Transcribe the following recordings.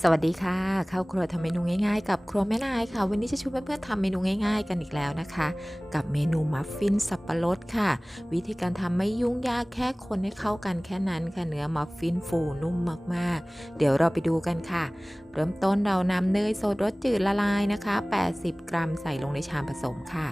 สวัสดีค่ะเข้าครัวทำเมนูง่ายๆ กับครัวแม่นายค่ะ วันนี้จะชวนเพื่อนๆทำเมนูง่าย ๆ กันอีกแล้วนะคะ กับเมนูมัฟฟินสับปะรดค่ะ วิธีการทำไม่ยุ่งยากแค่คนให้เข้ากันแค่นั้นค่ะเนื้อมัฟฟินฟูนุ่มมากๆ เดี๋ยวเราไปดูกันค่ะ เริ่มต้นเรานำเนยสดรสจืดละลายนะคะ 80 กรัมใส่ลงในชามผสมค่ะ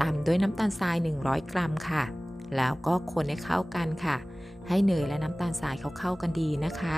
ตามด้วยน้ำตาลทราย 100 กรัมค่ะ แล้วก็คนให้เข้ากันค่ะ ให้เนยและน้ำตาลทรายเขาเข้ากันดีนะคะ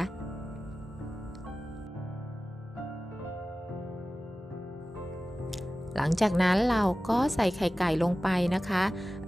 หลังจากนั้นเราก็ใส่ไข่ไก่ลงไปนะคะ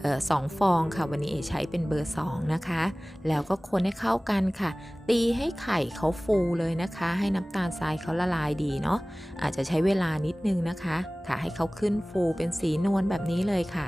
ออสองฟองค่ะวันนี้เอใช้เป็นเบอร์ 2 นะคะ แล้วก็คนให้เข้ากันค่ะ ตีให้ไข่เขาฟูเลยนะคะ ให้น้ำตาลทรายเขาละลายดีเนาะอาจจะใช้เวลานิดนึงนะคะค่ะให้เขาขึ้นฟูเป็นสีนวลแบบนี้เลยค่ะ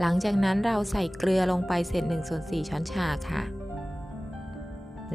หลังจากนั้นเราใส่เกลือลงไปเศษ1ส่วน4ช้อนชาค่ะ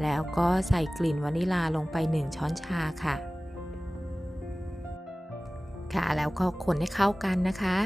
แล้วก็ใส่กลิ่นวานิลาลงไป 1 ช้อนชาค่ะ ค่ะ แล้วก็คนให้เข้ากันนะคะ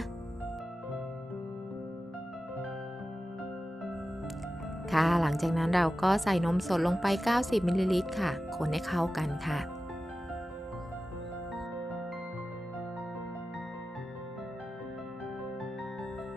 ค่ะ หลังจากนั้นเราก็ใส่นมสดลงไป 90มิลลิลิตรค่ะ คนให้เข้ากันค่ะ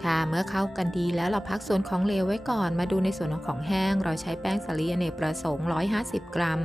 ค่ะ เมื่อเข้ากันดีแล้วเราพักส่วนของเหลวไว้ก่อน มาดูในส่วนของของแห้ง เราใช้แป้งสาลีอเนกประสงค์ 150 กรัม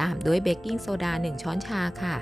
ตามด้วยเบกกิ้งโซดา 1 ช้อนชาค่ะ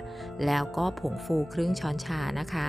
แล้วก็ผงฟูครึ่งช้อนชานะคะ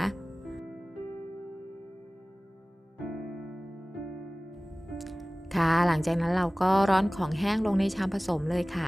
ค่ะ หลังจากนั้นเราก็ร้อนของแห้งลงในชามผสมเลยค่ะ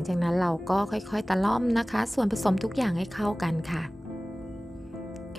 งจากนั้นเราก็ค่อยๆตะล่อมนะคะ ส่วนผสมทุกอย่างให้เข้ากันค่ะ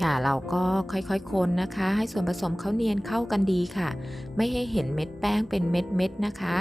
ค่ะเราก็ค่อยๆคนนะคะ ให้ส่วนผสมเขาเนียนเข้ากันดีค่ะ ไม่ให้เห็นเม็ดแป้งเป็นเม็ดๆนะคะ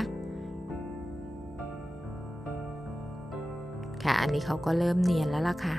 ค่ะ อันนี้เขาก็เริ่มเนียนแล้วล่ะค่ะ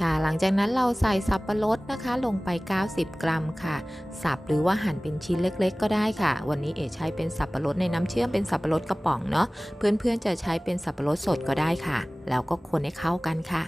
ค่ะ หลังจากนั้นเราใส่สับปะรดนะคะ ลงไป 90 กรัมค่ะ สับหรือว่าหั่นเป็นชิ้นเล็กๆ ก็ได้ค่ะ วันนี้เอ๋ใช้เป็นสับปะรดในน้ำเชื่อมเป็นสับปะรดกระป๋องเนาะ เพื่อนๆจะใช้เป็นสับปะรดสดก็ได้ค่ะ แล้วก็คนให้เข้ากันค่ะ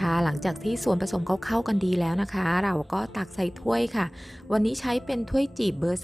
ค่ะหลังจากที่ส่วนผสมเขาเข้ากันดีแล้วนะคะ เราก็ตักใส่ถ้วยค่ะ วันนี้ใช้เป็นถ้วยจีบเบอร์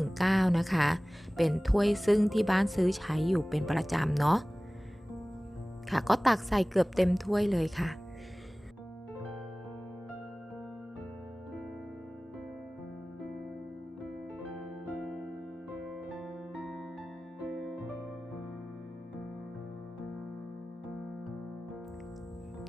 3219 นะคะ เป็นถ้วยซึ่งที่บ้านซื้อใช้อยู่เป็นประจำเนาะ ค่ะ ก็ตักใส่เกือบเต็มถ้วยเลยค่ะ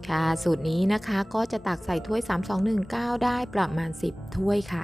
ค่ะสูตรนี้นะคะก็จะตักใส่ถ้วย 3219 ได้ประมาณ 10 ถ้วยค่ะ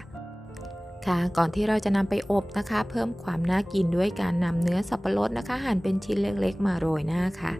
ค่ะ ก่อนที่เราจะนำไปอบนะคะ เพิ่มความน่ากินด้วยการนำเนื้อสับปะรดนะคะ หั่นเป็นชิ้นเล็กๆ มาโรยหน้าค่ะ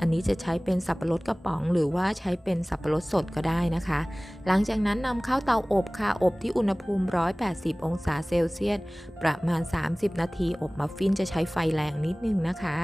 อันนี้จะใช้เป็นสับปะรดกระป๋อง หรือว่าใช้เป็นสับปะรดสดก็ได้นะคะ หลังจากนั้นนำเข้าเตาอบค่ะอบที่อุณหภูมิ 180 องศาเซลเซียส ประมาณ 30 นาที อบมัฟฟินจะใช้ไฟแรงนิดนึงนะคะ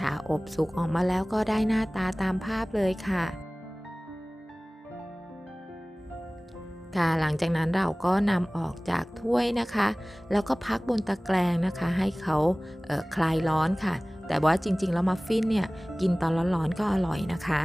ค่ะอบสุกออกมาแล้วก็ได้หน้าตาตามภาพเลยค่ะ ค่ะหลังจากนั้นเราก็นำออกจากถ้วยนะคะ แล้วก็พักบนตะแกรงนะคะ ให้เขาเคลายร้อนค่ะ แต่ว่าจริงๆแล้วมัฟฟินเนี่ยกินตอนร้อนๆก็อร่อยนะคะ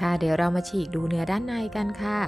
ค่ะเดี๋ยวเรามาฉีกดูเนื้อด้านในกันค่ะ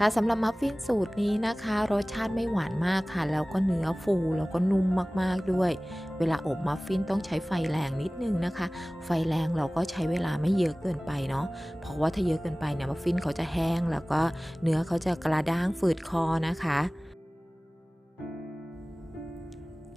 ค่ะสำหรับมัฟฟินสูตรนี้นะคะ รสชาติไม่หวานมากค่ะ แล้วก็เนื้อฟูแล้วก็นุ่มมากๆด้วย เวลาอบมัฟฟินต้องใช้ไฟแรงนิดนึงนะคะ ไฟแรงเราก็ใช้เวลาไม่เยอะเกินไปเนาะเพราะว่าถ้าเยอะเกินไปเนี่ยมัฟฟินเขาจะแห้ง แล้วก็เนื้อเขาจะกระด้างฝืดคอนะคะ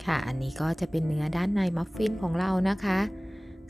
ค่ะ อันนี้ก็จะเป็นเนื้อด้านในมัฟฟินของเรานะคะ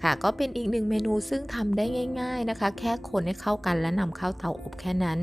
ค่ะ ก็เป็นอีกหนึ่งเมนูซึ่งทำได้ง่าย ๆนะคะ แค่คนให้เข้ากันและนำเข้าเตาอบแค่นั้น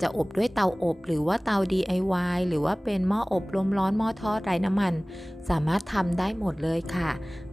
จะอบด้วยเตาอบหรือว่าเตา DIY หรือว่าเป็นหม้ออบลมร้อนหม้อทอดไร้น้ำมัน สามารถทำได้หมดเลยค่ะ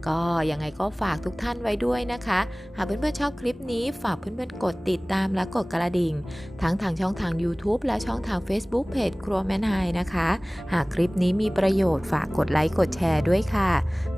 ก็ยังไงก็ฝากทุกท่านไว้ด้วยนะคะ หากเพื่อนๆชอบคลิปนี้ฝากเพื่อนๆกดติดตามและกดกระดิ่ง ทั้งทางช่องทาง YouTube และช่องทาง Facebook เพจครัวแม่นายนะคะ หากคลิปนี้มีประโยชน์ฝากกดไลค์กดแชร์ด้วยค่ะ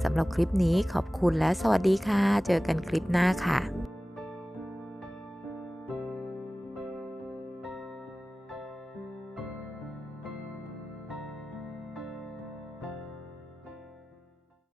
สำหรับคลิปนี้ขอบคุณและสวัสดีค่ะเจอกันคลิปหน้าค่ะ